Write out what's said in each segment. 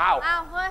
อ้าว อ้าวเฮ้ย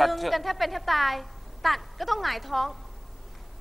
ตัดดึงเชือก กันแทบเป็นแทบตาย ตัดก็ต้องหงายท้อง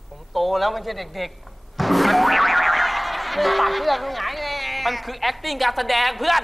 ผมโตแล้วไม่ใช่เด็กๆไม่ตัดเชือกหงายไงมันคือ acting การแสดงเพื่อน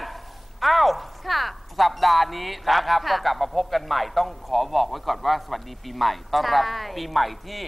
อ้าว ค่ะ สัปดาห์นี้นะครับ ค่ะก็กลับมาพบกันใหม่ต้องขอบอกไว้ก่อนว่าสวัสดีปีใหม่ ต้อนรับใช่ปีใหม่ที่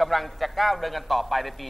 กำลังจะก้าวเดินกันต่อไปในปี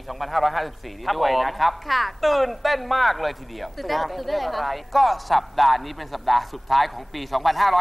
2554 นี้ครับด้วยผมนะครับ ค่ะ ตื่นเต้นมากเลยทีเดียว ตื่นเต้นตื่นเต้นอะไรคะก็สัปดาห์นี้เป็นสัปดาห์สุดท้ายของปี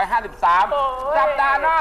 2553 สัปดาห์หน้า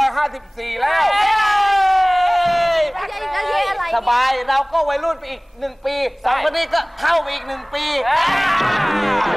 2554 แล้ว แล้วยัยแล้วยัยอะไรสบายเราก็วัยรุ่นไปอีกหนึ่งปีสองคนนี้ก็เข้าไปอีกหนึ่งปี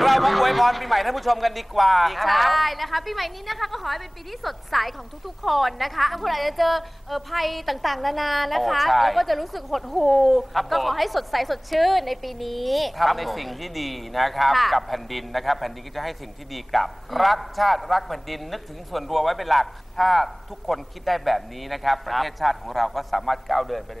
เรามาอวยพรปีใหม่ท่านผู้ชมกันดีกว่า ใช่นะคะปีใหม่นี้นะคะก็ขอให้เป็นปีที่สดใสของทุกๆ คนนะคะบางคนอาจจะเจอเอ่อภัยต่างๆ นานานะคะ โอ้ใช่แล้วก็จะรู้สึกหดหู่ครับก็ผมขอให้สดใสสดชื่นในปีนี้ ทำในสิ่งที่ดีนะครับ ค่ะ กับแผ่นดินนะครับ แผ่นดินก็จะให้สิ่งที่ดีกลับ รักชาติรักแผ่นดินนึกถึงส่วนรวมไว้เป็นหลัก ถ้าทุกคนคิดได้แบบนี้นะครับ ประเทศชาติของเราก็สามารถก้าวเดินไปใน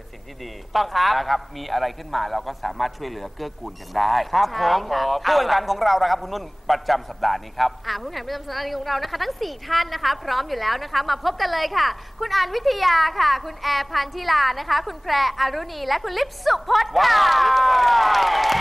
สิ่งที่ดีต้องครับ นะครับ มีอะไรขึ้นมาเราก็สามารถช่วยเหลือเกื้อกูลกันได้ครับผมใช่ค่ะ ผู้แข่งขันของเรานะครับคุณนุ่นประจำสัปดาห์นี้ครับ อ่าผู้แข่งประจำสัปดาห์นี้ของเรานะคะ ทั้ง 4 ท่านนะคะ พร้อมอยู่แล้วนะคะ มาพบกันเลยค่ะ คุณอานวิทยาค่ะ คุณแอร์พันธิลานะคะ คุณแพรอรุณีและคุณลิปสุพจน์ค่ะ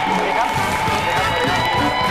สวัสดีครับสวัสดีครับสวัสดีครับ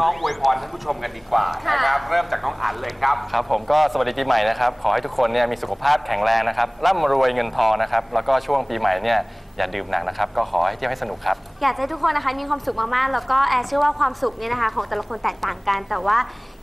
น้องๆอวยพรท่านผู้ชมกันดีกว่าค่ะนะครับเริ่มจากน้องอันเลยครับ ครับผมก็สวัสดีปีใหม่นะครับ ขอให้ทุกคนเนี่ยมีสุขภาพแข็งแรงนะครับร่ำรวยเงินทองนะครับ แล้วก็ช่วงปีใหม่เนี่ย อย่าดื่มหนักนะครับ ก็ขอให้เที่ยวให้สนุกครับ อยากจะให้ทุกคนนะคะมีความสุขมากๆ แล้วก็แอร์เชื่อว่าความสุขเนี่ยนะคะ ของแต่ละคนแตกต่างกัน แต่ว่า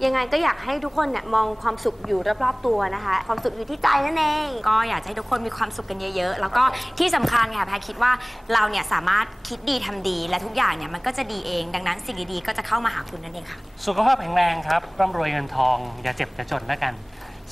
ยังไงก็อยากให้ทุกคนเนี่ยมองความสุขอยู่รอบๆตัวนะคะ ความสุขอยู่ที่ใจนั่นเองก็อยากจะให้ทุกคนมีความสุขกันเยอะๆ แล้วก็ที่สำคัญค่ะแพรคิดว่าเราเนี่ยสามารถคิดดีทำดี และทุกอย่างเนี่ยมันก็จะดีเอง ดังนั้นสิ่งดีๆก็จะเข้ามาหาคุณนั่นเองค่ะ สุขภาพแข็งแรงครับร่ำรวยเงินทอง อย่าเจ็บอย่าจนแล้วกัน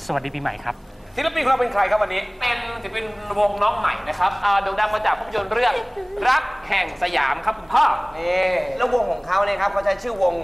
สวัสดีปีใหม่ครับ ศิลปินของเราเป็นใครครับวันนี้ เป็นถือเป็นวงน้องใหม่นะครับอ่าโด่งดังมาจากภาพยนตร์เรื่องรักแห่งสยามครับคุณพ่อ นี่แล้ววงของเขาเนี่ยครับเขาใช้ชื่อวง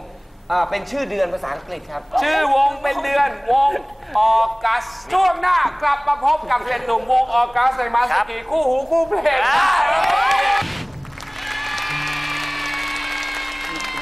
เอ่อเป็นชื่อเดือนภาษาอังกฤษครับ ชื่อวงเป็นเดือนวงออกัส ช่วงหน้ากลับมาพบกับเศรษฐหนุ่มวงออกัสในมาสกีคู่หูคู่เพลงครับ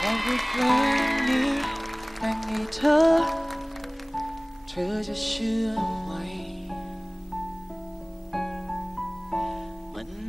บอกอีกครั้งนี้แต่งให้เธอ เธอจะเชื่อไหม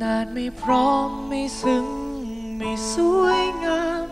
นานไม่พร้อมไม่ซึ้งไม่สวยงาม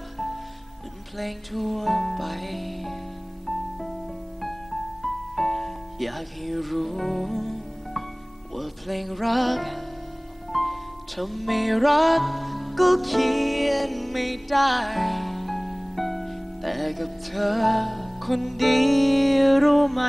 เหมือนเพลงทั่วไป อยากให้รู้ว่าเพลงรักถ้าไม่รักก็เขียนไม่ได้ แต่กับเธอคนดีรู้ไหม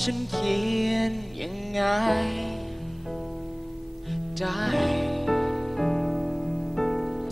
ฉันเขียนยังไง ได้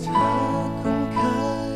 เธอคงเค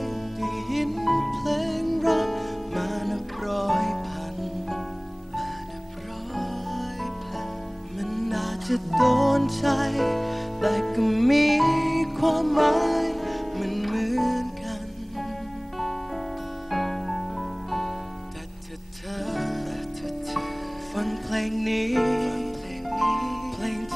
ยได้ยินเพลงรักมานับร้อยพัน มานับร้อยพัน มันอาจจะโดนใจ แต่ก็มีความหมาย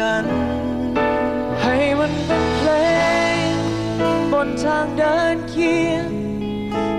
กัน ให้มันเป็นเพลง บนทางเดินเคียง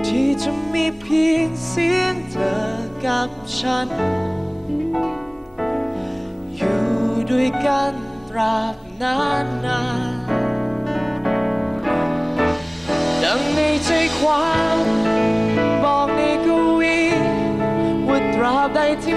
ที่จะมีเพียงเสียงเธอกับฉัน อยู่ด้วยกันตราบนานนานดังในใจความ บอกในกวีว่าตราบใดที่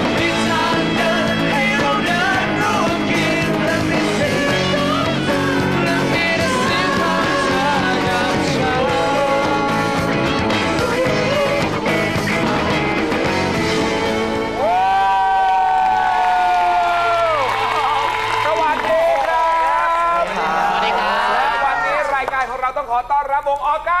ต้องขอต้อนรับวงออก้า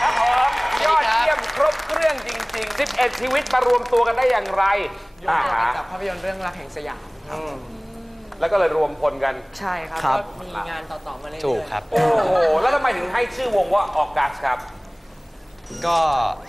ครับผมยอดเยี่ยมครบเครื่องจริง ๆ 11 ชีวิตมารวมตัวกันได้อย่างไรยกตัวจากภาพยนตร์เรื่องรักแห่งสยามแล้วก็เลยรวมพลกัน ใช่ครับมีงานต่อ ๆ มาเรื่อยๆถูกครับ โอ้โห แล้วทำไมถึงให้ชื่อวงว่าออกัสครับ ก็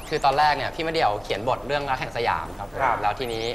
คือตอนแรกเนี่ยพี่มะเดี่ยวเขียนบทเรื่องรักแห่งสยามครับ แล้วทีนี้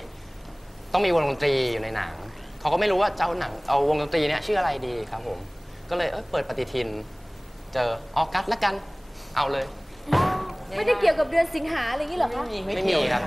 ต้องมีวงดนตรีอยู่ในหนัง เขาก็ไม่รู้ว่าเจ้าหนังเอาวงดนตรีเนี่ยชื่ออะไรดีครับผม ก็เลยเออเปิดปฏิทิน เจอออกัสแล้วกัน เอาเลย ไม่ได้เกี่ยวกับเดือนสิงหาอะไรอย่างนี้เหรอคะ ไม่มีครับ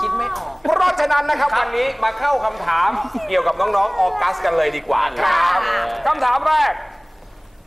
คิดไม่ออก เพราะฉะนั้นนะครับวันนี้มาเข้าคำถาม เกี่ยวกับน้องๆออกัสกันเลยดีกว่าครับคำถามแรก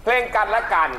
เพลงกันและกัน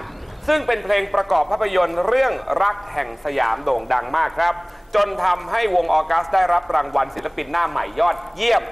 ซึ่งเป็นเพลงประกอบภาพยนตร์เรื่องรักแห่งสยามโด่งดังมากครับ จนทำให้วงออกัสได้รับรางวัลศิลปินหน้าใหม่ยอดเยี่ยม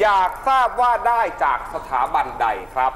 อยากทราบว่าได้จากสถาบันใดครับ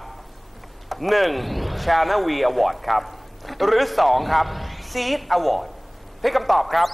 1. Channel V Award ครับ หรือ 2 ครับ Seed Award ให้คำตอบครับ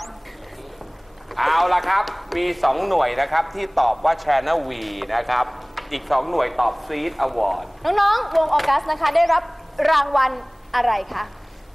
เอาละครับ มี 2 หน่วยนะครับที่ตอบว่า Channel V นะครับ อีก 2 หน่วยตอบ Seed Award น้องๆ วงออกัสนะคะได้รับรางวัลอะไรคะ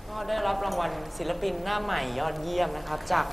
ก็ได้รับรางวัลศิลปินหน้าใหม่ยอดเยี่ยมนะครับ จาก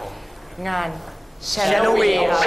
งาน Channel V ครับ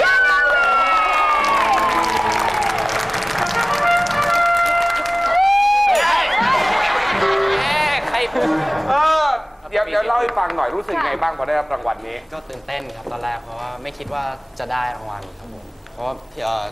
เออเดี๋ยวเดี๋ยวเล่าให้ฟังหน่อยรู้สึกไงบ้างพอได้รับรางวัลนี้ ก็ตื่นเต้นครับตอนแรกเพราะว่าไม่คิดว่าจะได้รางวัลครับผมเพราะว่าเอ่อ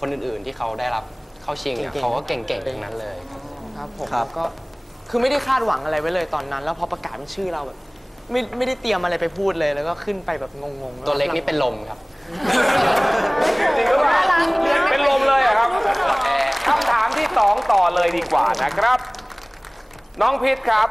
คนอื่นๆที่เขาได้รับเข้าชิงเนี่ยเก่งๆเขาก็เก่งๆทั้งนั้นเลยครับครับผมครับก็คือไม่ได้คาดหวังอะไรไว้เลยตอนนั้น แล้วพอประกาศเป็นชื่อเราแบบไม่ไม่ได้เตรียมอะไรไปพูดเลยแล้วก็ขึ้นไปแบบงงๆตัวเล็กนี่เป็นลมครับ จริงหรือเปล่าเป็นลมเลยเหรอครับคำถามที่2ต่อเลยดีกว่านะครับ น้องพิษครับ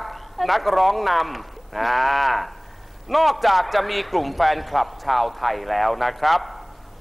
นักร้องนำอ่านอกจากจะมีกลุ่มแฟนคลับชาวไทยแล้วนะครับ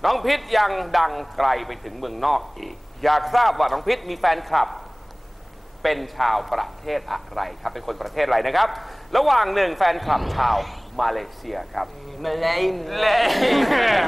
น้องพิษยังดังไกลไปถึงเมืองนอกอีก อยากทราบว่าน้องพิษมีแฟนคลับ เป็นชาวประเทศอะไรครับ เป็นคนประเทศอะไรนะครับ ระหว่างหนึ่งแฟนคลับชาวมาเลเซียครับ มาเลยเล่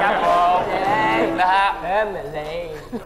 ครับผมนะฮะเออมาเลย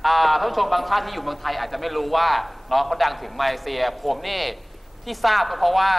อ่าท่านผู้ชมบางท่านที่อยู่เมืองไทยอาจจะไม่รู้ว่าน้องเขาดังถึงมาเลเซีย ผมนี่ ที่ทราบก็เพราะว่า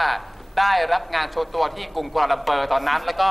ได้รับงานโชว์ตัวที่กรุงกัวลาลัมเปอร์ตอนนั้น แล้วก็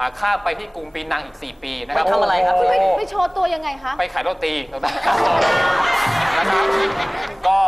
อ่าข้ามไปที่กรุงปีนังอีก 4 ปีนะครับไปทำอะไรครับไปไปโชว์ตัวยังไงคะ ไปขายโรตีนะครับนะครับก็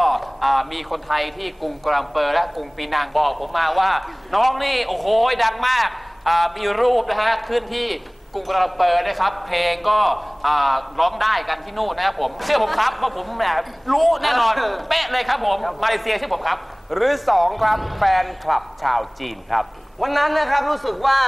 อ่ามีคนไทยที่กรุงกัวลาลัมเปอร์ และกรุงปีนังบอกผมมาว่า น้องนี่โอ้โหดังมากอ่ามีรูปนะฮะขึ้นที่กรุงกัวลาลัมเปอร์นะครับ เพลงก็อ่าร้องได้กันที่นู่นนะครับผมเชื่อผมครับว่าผมแบบรู้แน่นอนเป๊ะเลยครับผมมาเลเซียเชื่อผมครับ หรือ 2 ครับแฟนคลับชาวจีนครับ วันนั้นนะครับรู้สึกว่า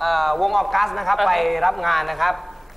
เอ่อวงออกัสนะครับไปรับงานนะครับ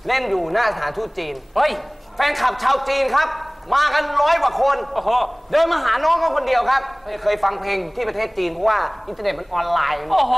เล่นอยู่หน้าสถานทูตจีน เฮ้ย แฟนคลับชาวจีนครับ มากันร้อยกว่าคน โอ้โห เดินมาหาน้องเขาคนเดียวครับไม่เคยฟังเพลงที่ประเทศจีน เพราะว่าอินเทอร์เน็ตมันออนไลน์โอ้โห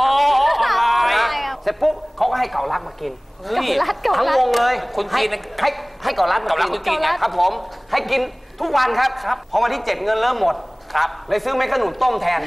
ออนไลออนน์ไลน์ เสร็จปุ๊บเขาก็ให้เก่ารักมากิน เฮ้ย รัดเก่าทั้งรัด วงเลยคนจีนให้ให้ให้เก่ารัดมาเก่ารัดคนจีนไงครับผมให้กินทุกวันครับครับ พอวันที่ 7 เงินเริ่มหมด ครับเลยซื้อเม็ดขนุนต้มแทน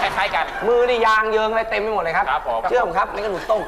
คล้ายๆกัน มือนี่ยางเยิงอะไรเต็มไปหมดเลยครับครับผม เชื่อผมครับเม็ดขนุนต้ม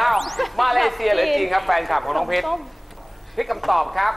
อ้าวมาเลเซียหรือจีนครับแฟนคลับของน้องเพชรพิกคำตอบครับ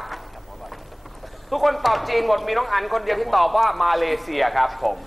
ทุกคนตอบจีนหมดมีน้องอันคนเดียวที่ตอบว่ามาเลเซียครับผม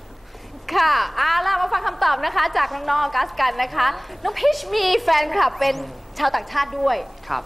ค่ะเอาล่ะมาฟังคำตอบนะคะ จากน้องๆออกัสกันนะคะ น้องพิชมีแฟนคลับเป็นชาวต่างชาติด้วย ครับ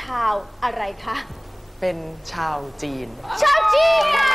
ชาวอะไรคะ เป็นชาวจีน ชาวจีนค่ะ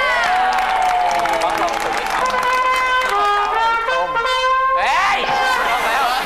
เฮ้ยเอาแล้วเหรอ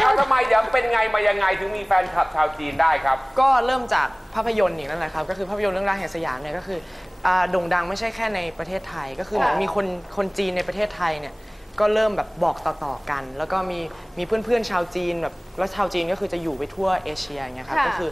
เอาทำไมเดี๋ยวเป็นไงมายังไงถึงมีแฟนคลับชาวจีนได้ครับ ก็เริ่มจากภาพยนตร์อย่างนั้นแหละครับ ก็คือภาพยนตร์เรื่องรักแห่งสยามเนี่ยก็คืออ่าโด่งดังไม่ใช่แค่ในประเทศไทย ก็คือเหมือนมีคนคนจีนในประเทศไทยเนี่ยก็เริ่มแบบบอกต่อๆกัน แล้วก็มีมีเพื่อนๆชาวจีนแบบแล้วชาวจีนก็คือจะอยู่ไปทั่วเอเชียอย่างเงี้ยครับค่ะก็คือ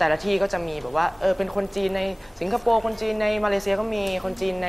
แต่ละที่ก็จะมีแบบว่าเออเป็นคนจีนในสิงคโปร์คนจีนในมาเลเซียก็มีคนจีนใน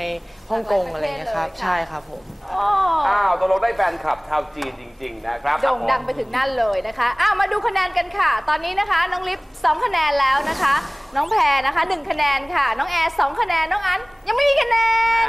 ฮ่องกงอะไรเงี้ยครับใช่ครับผมโอ้อ้าวตกลงได้แฟนคลับชาวจีนจริง ๆ นะครับโด่งดังไปถึงนั่นเลยนะคะอ้าวมาดูคะแนนกันค่ะ ตอนนี้นะคะ น้องลิฟสองคะแนนแล้วนะคะ น้องแพรนะคะหนึ่งคะแนนค่ะ น้องแอร์สองคะแนนน้องอันยังไม่มีคะแนน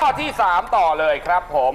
ข้อที่ 3 ต่อเลยครับผม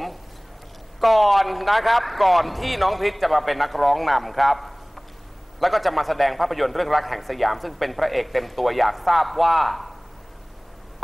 ก่อนนะครับก่อนที่น้องพิษจะมาเป็นนักร้องนำครับ แล้วก็จะมาแสดงภาพยนตร์เรื่องรักแห่งสยาม ซึ่งเป็นพระเอกเต็มตัวอยากทราบว่า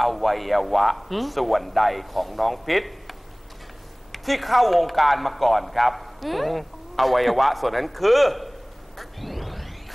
อวัยวะส่วนใดของน้องพิษ ที่เข้าวงการมาก่อนครับ อวัยวะส่วนนั้นคือ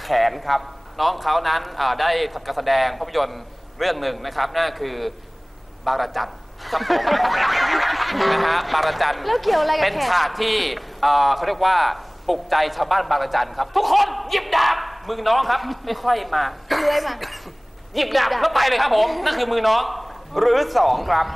แขนครับ น้องเขานั้นอ่าได้ทำการแสดงภาพยนตร์เรื่องหนึ่งนะครับนั่นคือบางระจันครับผมนะฮะบางระจันแล้วเกี่ยวอะไรกับเป็นแขน ฉากที่เอ่อเขาเรียกว่า ปลุกใจชาวบ้านบางระจันครับ ทุกคนหยิบดาบมือน้องครับค่อยๆมา เลื้อยมา หยิบดาบแล้วไปเลยครับผมนั่นคือมือน้อง หรือ2ครับ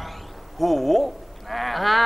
หูอ่า อ่า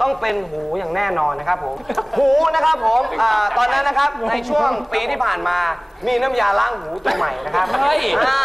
ต้องเป็นหูอย่างแน่นอนนะครับผม หูนะครับผมอ่าตอนนั้นนะครับในช่วงปีที่ผ่านมา มีน้ำยาล้างหูตัวใหม่นะครับเฮ้ย อ่า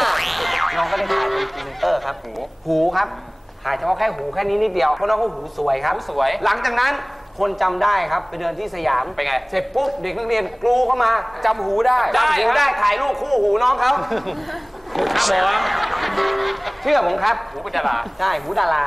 น้องก็ได้ถ่ายเป็นพรีเซนเตอร์ครับ หู หูครับถ่ายเฉพาะแค่หูแค่นี้นิดเดียวเพราะน้องก็หูสวยครับ หูสวย หลังจากนั้น คนจำได้ครับไปเดินที่สยามเป็นไงเสร็จปุ๊บเด็กนักเรียนกรูเข้ามาจำหูได้ได้จำหูได้ถ่ายรูปคู่หูน้องเขาครับผมเชื่อผมครับหูเป็นดาราใช่หูดารา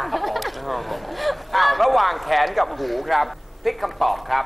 อ้าวระหว่างแขนกับหูครับพลิกคำตอบครับ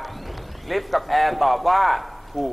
ลิฟกับแอร์ตอบว่าหู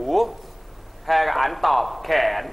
แพรกับอันตอบแขน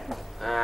อ่า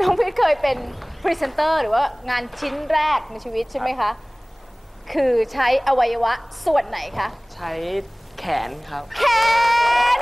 น้องพีทเคยเป็นพรีเซนเตอร์หรือว่างานชิ้นแรกในชีวิตใช่ไหมคะ คือใช้อวัยวะส่วนไหนคะ ใช้แขนครับ แขน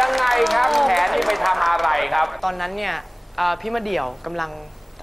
ยังไงครับแขนนี่ไปทำอะไรครับ ตอนนั้นเนี่ยอ่าพี่มาเดี่ยวกำลัง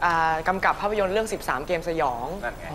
อ่ากำกับภาพยนตร์เรื่อง 13 เกมสยอง นั่นไง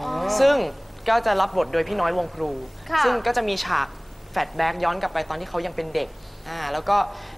ซึ่งก็จะรับบทโดยพี่น้อยวงพลูค่ะ ซึ่งก็จะมีฉากแฟ ลชแบ็กย้อนกลับไปตอนที่เขายังเป็นเด็กอ่าแล้วก็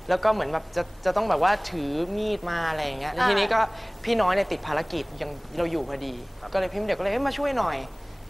แล้วก็เหมือนแบบจะจะต้องแบบว่าถือมีดมาอะไรอย่างเงี้ยแล้วทีนี้ก็พี่น้อยเนี่ยติดภารกิจยังเราอยู่พอดี ก็เลยพี่มาเดี่ยวก็เลยเอ้ยมาช่วยหน่อย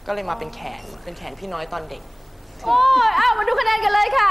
ก็เลยมาเป็นแขนเป็นแขนพี่น้อยตอนเด็ก โอ้ยอ้าวมาดูคะแนนกันเลยค่ะ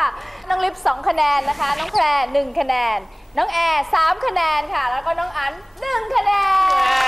น้องลิฟสองคะแนนนะคะ น้องแพรหนึ่งคะแนน น้องแอร์สามคะแนนค่ะ แล้วก็น้องอันหนึ่งคะแนนแม่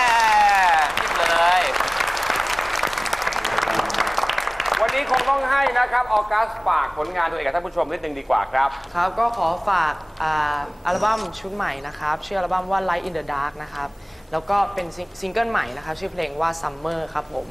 นิดเลย วั นนี้คงต้องให้นะครับออกัสฝากผลงานตัวเองกับท่านผู้ชมนิดนึงดีกว่าครับ ครับก็ขอฝากอ่าอัลบั้มชุดใหม่นะครับ ชื่ออัลบั้มว่า Light in the Dark นะครับ แล้วก็เป็นซิงซิงเกิลใหม่นะครับ ชื่อเพลงว่า Summer ครับผม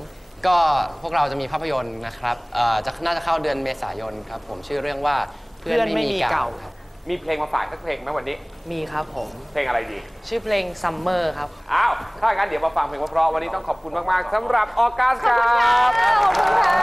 ก็พวกเราจะมีภาพยนตร์นะครับเอ่อจะน่าจะเข้าเดือนเมษายนครับผมชื่อเรื่องว่าเพื่อนไม่มีเก่าครับ มีเพลงมาฝากสักเพลงไหมวันนี้ มีครับผม เพลงอะไรดี ชื่อเพลง Summer ครับ อ้าว ถ้าอย่างนั้นเดี๋ยวมาฟังเพลงเพราะๆวันนี้ต้องขอบคุณมาก ๆสำหรับออกัสครับขอบคุณค่ะ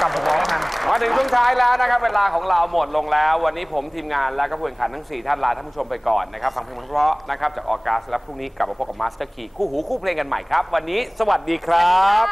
กลับมาร้องกันมาถึงช่วงท้ายแล้วนะครับเวลาของเราหมดลงแล้ว วันนี้ผมทีมงานและก็ผู้แข่งขันทั้ง 4 ท่านลาท่านผู้ชมไปก่อนนะครับฟังเพลงเพราะๆนะครับจาก August แล้วพรุ่งนี้กลับมาพบกับ Master Key คู่หูคู่เพลงกันใหม่ครับ วันนี้สวัสดีครับ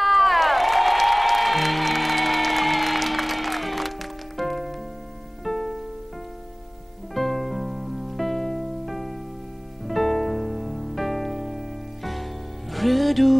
ฤดู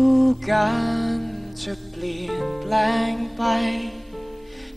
กาลจะเปลี่ยนแปลงไป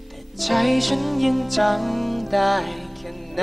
แต่ใจฉันยังจำได้แค่ใน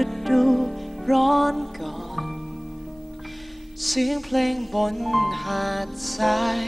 ฤดูร้อนก่อน เสียงเพลงบนหาดทราย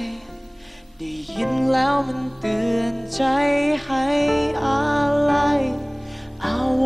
ได้ยินแล้วมันเตือนใจให้อะไรอาว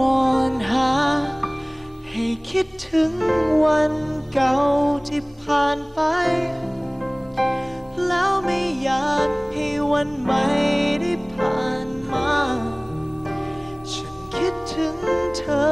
รณ์หา ให้คิดถึงวันเก่าที่ผ่าน มันใหม่ได้ผ่านมา ฉันคิดถึงเธอ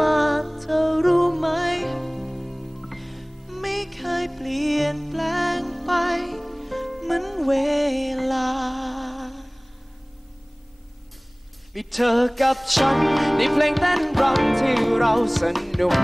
มากเธอรู้ไหม ไม่เคยเปลี่ยนแปลงไปเหมือนเวลา มีเธอกับฉัน ในเพลงเต้นรำที่เราสนุก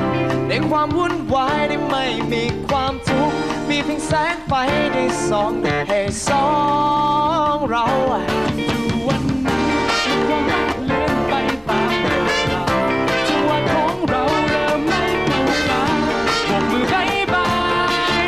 ในความวุ่นวายได้ไม่มีความทุกข์ มีเพียงแสงไฟในสองให้สอง เราดูวันนี้ความรักเลื่อนไปตามเรื่องราจังหวะของเราเริ่มไม่เข้ากันบกมือบายบาย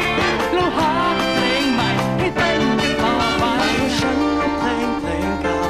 แล้วหาเพลงใหม่ให้เต้นกันต่อไปฉันเพลงเพลงเก่า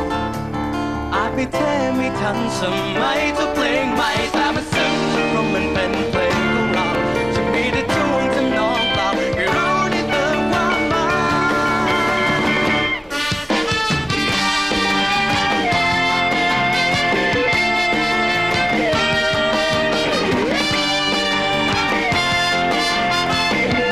อาจไม่เท่ไม่ทันสมัยทุก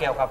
เกี่ยวกับ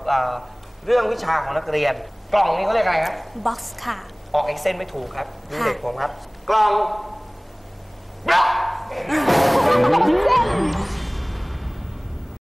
เรื่องวิชาของนักเรียน กล่องนี้เขาเรียกอะไรครับ box ค่ะ ออก accent ไม่ถูกครับดูเด็กผมครับ กล่องบล็อก